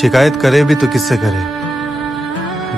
शिकायत करे भी तो किससे करे?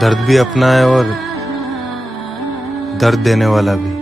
दर्द भी अपना है और दर्द देने वाला भी।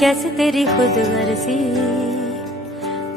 कैसे तेरी खुद गर्जी?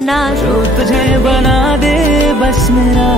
ना जो तुझे बना दे बस मेरा।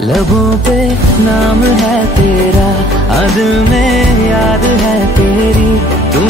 लबों पे नाम है तेरा अद में याद है तेरी। तू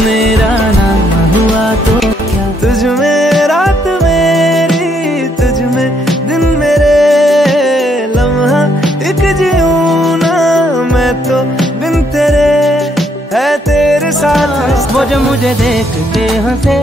साथ वो जो मुझे देखते हंसे।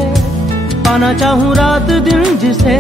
पाना चाहूँ रात दिन जिसे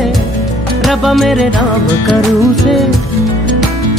रबा मेरे नाम करूँ से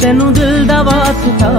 तेनू दिल दा वास्ता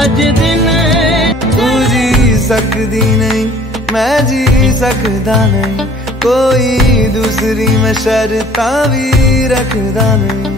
अज दिन तू जी सकदी नहीं मैं जी सकदा नहीं। कोई दूसरी मैं शर्ता भी रखदा नहीं।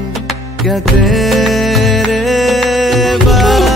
क्या तेरे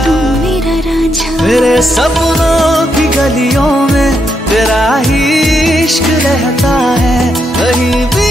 तू मेरा राजा तेरे सपनों की गलियों में तेरा ही इश्क रहता है कहीं भी